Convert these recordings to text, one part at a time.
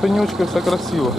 пенючка, все красиво.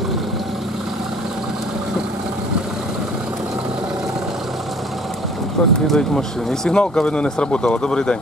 Так їдають машини. І сигналка, видно, не сработала. Добрий день.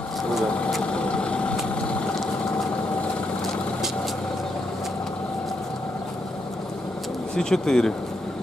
Всі чотири.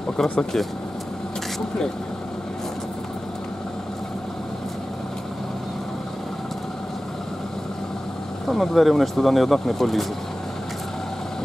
По красоті. Комплект. Та на двері вони ж туди ні однак не полізуть.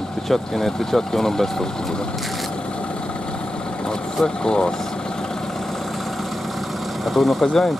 Відпечатки, не відпечатки, воно без толку буде. Оце клас. А то воно хазяїн?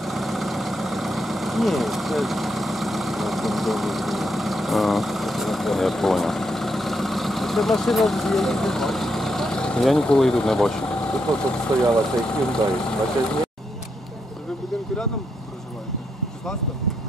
Ні, це А, я зрозумів. Це машина я не знаю. Я ніколи її тут не бачив. Тут тут стояла цей Hyundai. Бачиш, ні? Ви в будинку рядом проживаєте? 16 Не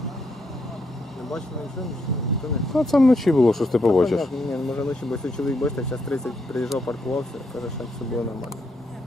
бачили нічого, нічого, ніхто не Та це вночі було, що ж ти побачиш. Понятно, Ні, ну, може ночі, бо якщо чоловік бачите, зараз 30 приїжджав, паркувався, каже, що все було нормально.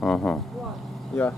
Ага. Я.